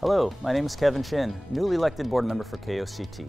Hello, my name is Kevin Shin, newly elected board member for KOCT.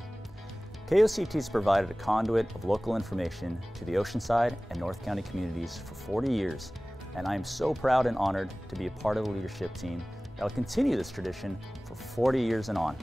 KOCT has provided a conduit of local information to the Oceanside and North County communities for 40 years, and I am so proud and honored to be a part of the leadership team that will continue this tradition for 40 years and on.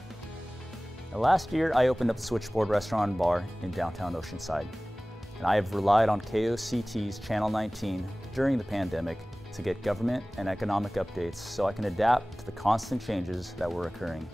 Now, last year, I opened up Switchboard Restaurant and Bar in downtown Oceanside, and I have relied on KOCT's Channel 19 during the pandemic to get government and economic updates so I can adapt to the constant changes that were occurring.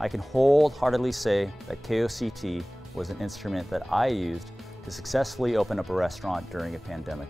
I can wholeheartedly say that KOCT was an instrument that I used to successfully open up a restaurant during a pandemic.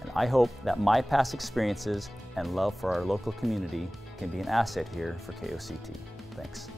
And I hope that my past experiences and love for our local community can be an asset here for KOCT. Thanks.